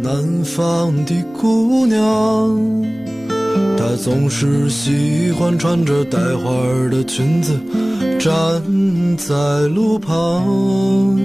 南方的姑娘，她总是喜欢穿着带花的裙子站在路旁。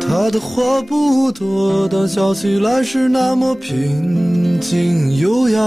她的话不多，但笑起来是那么平静优雅。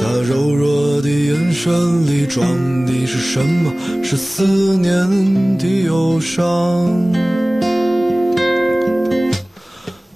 她柔弱的眼神里装的是什么？是思念的忧伤。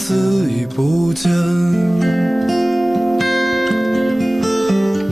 子已不见。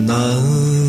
南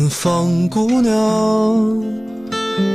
方姑娘，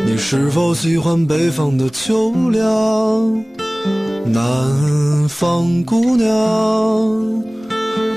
你是否喜欢北方的秋凉？南方姑娘。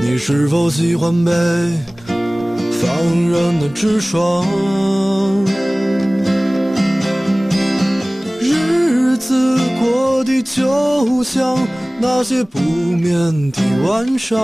你是否喜欢北方人的直爽？日子过得就像那些不眠的晚上。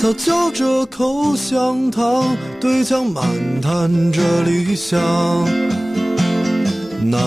他嚼着口香糖，对墙漫谈着理想。南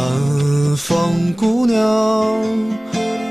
方姑娘。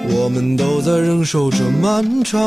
我们都在忍受着漫长。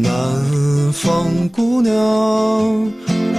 南方姑娘，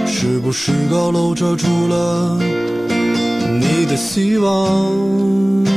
是不是高楼遮住了希望？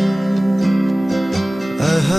哎嘿。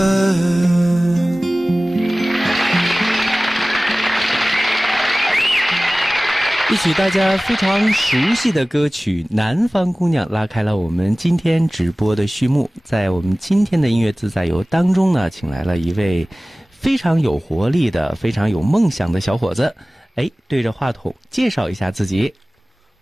一曲大家非常熟悉的歌曲《南方姑娘》拉开了我们今天直播的序幕。在我们今天的音乐自在游当中呢，请来了一位非常有活力的、非常有梦想的小伙子。哎，对着话筒介绍一下自己。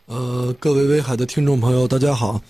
呃，各位威海的听众朋友，大家好。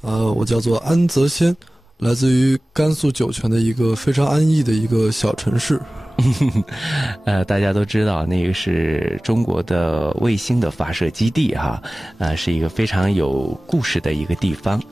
呃，我叫做安泽先，来自于甘肃酒泉的一个非常安逸的一个小城市。呃，大家都知道那个是中国的卫星的发射基地哈，呃，是一个非常有故事的一个地方。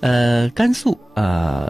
呃，甘肃啊，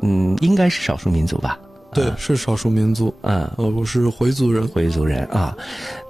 嗯，应该是少数民族吧？对，是少数民族。嗯，呃，我是回族人。回族人啊，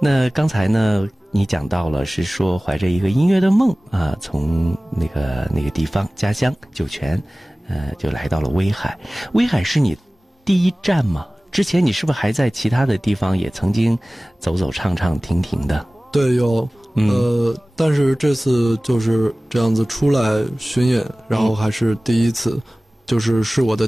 那刚才呢，你讲到了是说怀着一个音乐的梦啊，从那个那个地方家乡酒泉，呃，就来到了威海。威海是你第一站吗？之前你是不是还在其他的地方也曾经走走唱唱停停的？对，有，呃，但是这次就是这样子出来巡演，然后还是第一次，就是是我的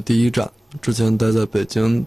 第一站。之前待在北京，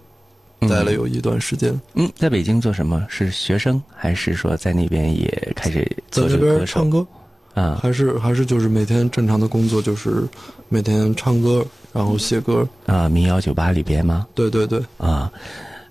待了有一段时间。嗯，在北京做什么？是学生，还是说在那边也开始在那边唱歌？啊，还是还是就是每天正常的工作，就是每天唱歌。然后写歌啊，民谣酒吧里边吗？对对对啊，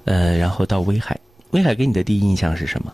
呃，然后到威海，威海给你的第一印象是什么？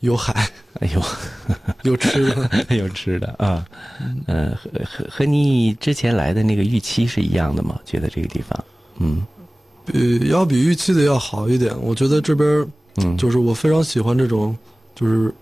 有海，哎呦，有吃的，有吃的啊。嗯，和和和你之前来的那个预期是一样的吗？觉得这个地方，嗯比要比预期的要好一点。我觉得这边嗯，就是我非常喜欢这种，就是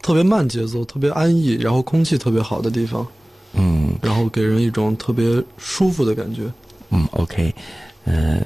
特别慢节奏、特别安逸，然后空气特别好的地方，嗯然后给人一种特别舒服的感觉。嗯，OK，呃，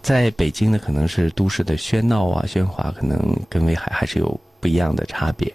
在北京呢，可能是都市的喧闹啊、喧哗，可能跟威海还是有不一样的差别。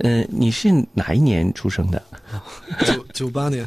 呃，你是哪一年出生的？九九八年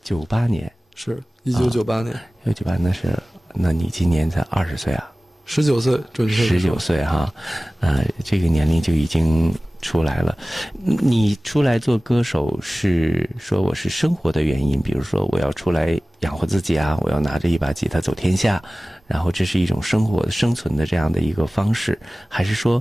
九八年，是一九九八年，一九九八那是，那你今年才二十岁啊？十九岁，准确十九岁哈，呃，这个年龄就已经出来了。你出来做歌手是说我是生活的原因，比如说我要出来养活自己啊，我要拿着一把吉他走天下，然后这是一种生活生存的这样的一个方式，还是说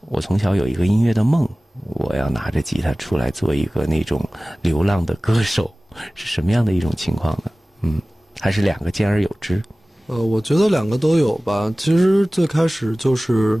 我从小有一个音乐的梦，我要拿着吉他出来做一个那种流浪的歌手，是什么样的一种情况呢？嗯，还是两个兼而有之？呃，我觉得两个都有吧。其实最开始就是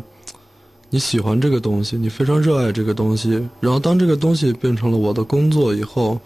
你喜欢这个东西，你非常热爱这个东西，然后当这个东西变成了我的工作以后，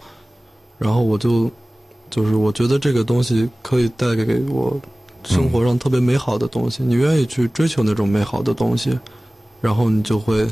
然后我就就是我觉得这个东西可以带给我生活上特别美好的东西，你愿意去追求那种美好的东西，然后你就会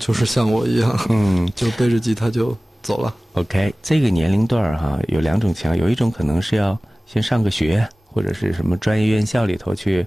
就是像我一样，嗯。就背着吉他就走了。OK，这个年龄段儿哈，有两种情况，有一种可能是要先上个学，或者是什么专业院校里头去，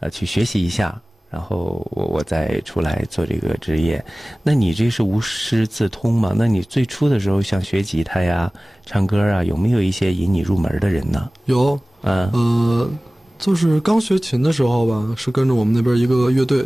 呃，去学习一下，然后我我再出来做这个职业。那你这是无师自通吗？那你最初的时候像学吉他呀、唱歌啊，有没有一些引你入门的人呢？有嗯呃，就是刚学琴的时候吧，是跟着我们那边一个乐队，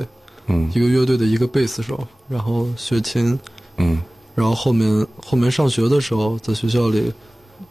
嗯。一个乐队的一个贝斯手，然后学琴，嗯。然后后面后面上学的时候，在学校里，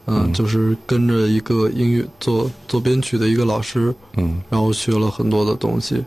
嗯、嗯。就是跟着一个音乐做做编曲的一个老师，嗯，然后学了很多的东西，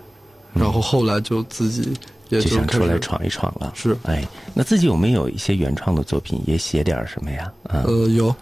然后后来就自己也就想出来闯一闯了。是。哎，那自己有没有一些原创的作品，也写点什么呀？啊，呃有。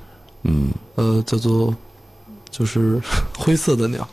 嗯，呃叫做 就是灰色的鸟，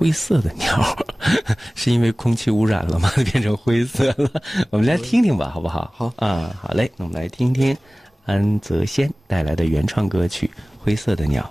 灰色的鸟，是因为空气污染了吗？变成灰色了？我们来听听吧，好不好？好啊，好嘞，那我们来听听安泽先带来的原创歌曲《灰色的鸟》。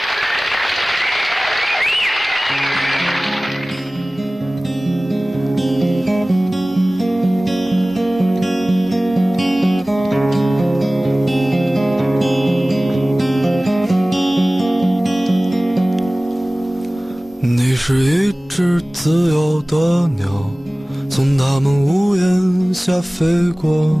下飞过，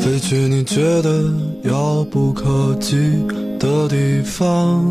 飞去你觉得遥不可及的地方。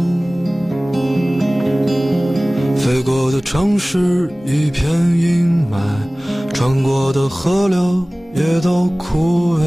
飞过的城市一片阴霾，穿过的河流也都枯萎。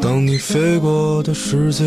当你飞过的世界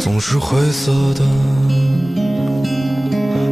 总是灰色的。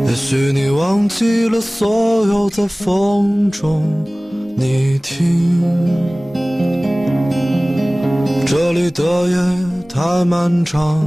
也许你忘记了所有在风中，你听，这里的夜太漫长，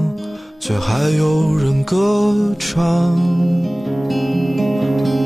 却还有人歌唱。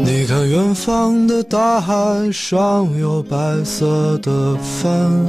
你看远方的大海上有白色的帆，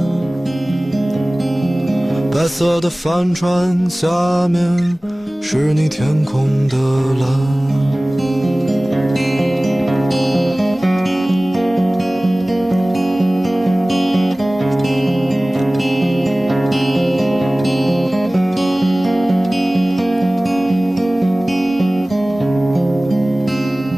白色的帆船下面是你天空的蓝。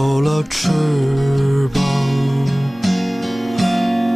有了翅膀。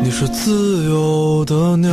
你是自由的鸟，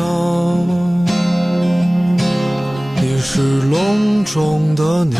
你是笼中的鸟，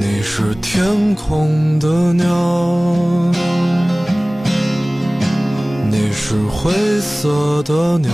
你是天空的鸟，你是灰色的鸟。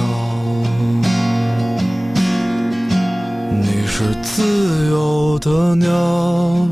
是自由的鸟，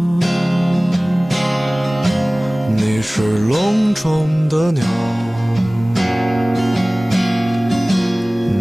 你是笼中的鸟，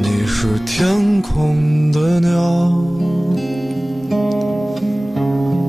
你是天空的鸟，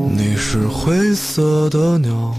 你是灰色的鸟。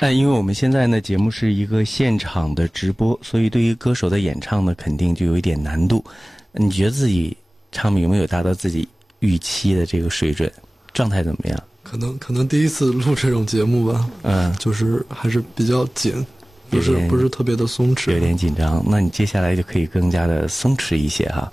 但因为我们现在呢，节目是一个现场的直播，所以对于歌手的演唱呢，肯定就有一点难度。你觉得自己唱有没有达到自己预期的这个水准？状态怎么样？可能可能第一次录这种节目吧，嗯，就是还是比较紧，不是不是特别的松弛。有点紧张。那你接下来就可以更加的松弛一些哈。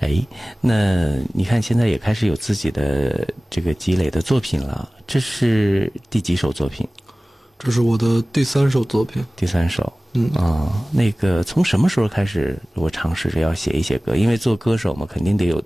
哎，那你看现在也开始有自己的这个积累的作品了，这是第几首作品？这是我的第三首作品。第三首。嗯啊、那个从什么时候开始我尝试着要写一写歌？因为做歌手嘛，肯定得有，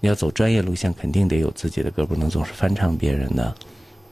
你要走专业路线，肯定得有自己的歌，不能总是翻唱别人的。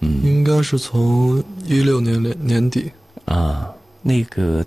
嗯应该是从一六年年年底，啊，那个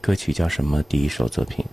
歌曲叫什么？第一首作品？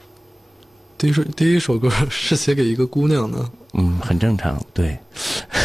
第一首第一首歌是写给一个姑娘的，嗯，很正常，对，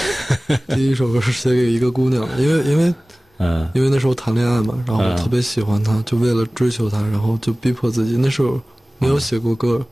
第一首歌是写给一个姑娘的，因为因为嗯。因为那时候谈恋爱嘛，然后我嗯。特别喜欢他，就为了追求他，然后就逼迫自己。那时候没有写过歌，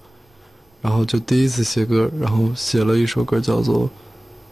然后就第一次写歌，然后写了一首歌叫做《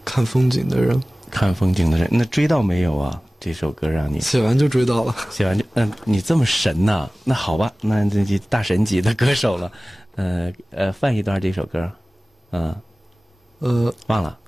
看风景的人》，看风景的人，那追到没有啊？这首歌让你？写完就追到了。写完就，嗯，你这么神呐、那好吧，那这这大神级的歌手了，呃呃，放一段这首歌，嗯、呃，忘了，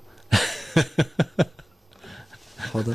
好的，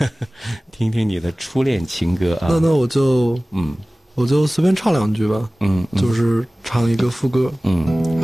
听听你的初恋情歌啊。那那我就嗯。我就随便唱两句吧，嗯，嗯。就是唱一个副歌。嗯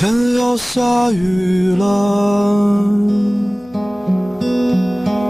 天要下雨了，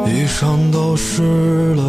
衣裳都湿了，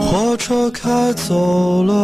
火车开走了，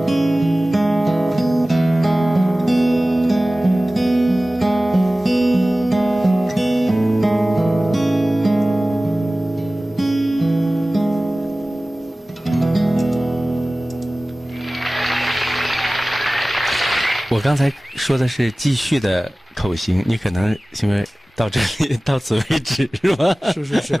刚才说的是继续的口型，你可能因为到这里到此为止是吧？是是是，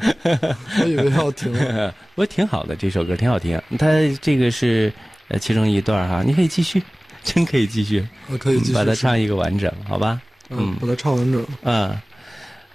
我以为要停了。不过挺好的，这首歌挺好听。它这个是呃其中一段哈，你可以继续，真可以继续，我可以继续把它唱一个完整，好吧？嗯，把它唱完整。啊，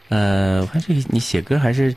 呃，我看这个你写歌还是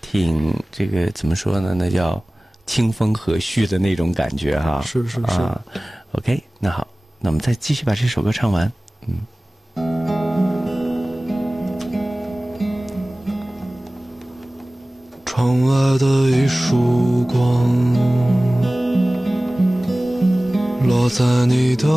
挺这个怎么说呢？那叫清风和煦的那种感觉哈。是是是啊。OK，那好，那我们再继续把这首歌唱完。嗯窗外的一束光，落在你的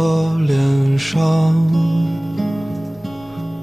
脸上，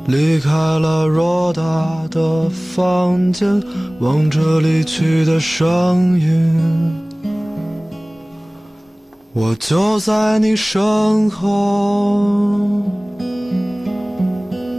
离开了偌大的房间，望着离去的声音。我就在你身后，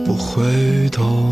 不回头。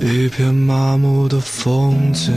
一片麻木的风景，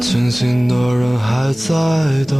清醒的人还在等。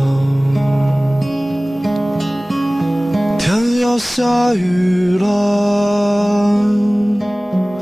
天要下雨了，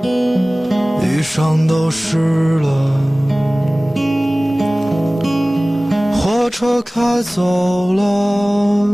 衣裳都湿了，火车开走了。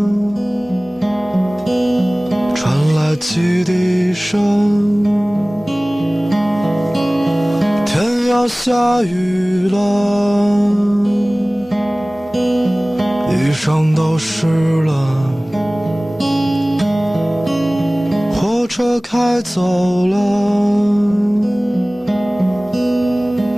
传来汽笛声，天要下雨了，衣裳都湿了。火车开走了，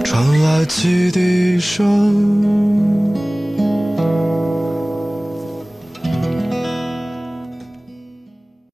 传来汽笛声。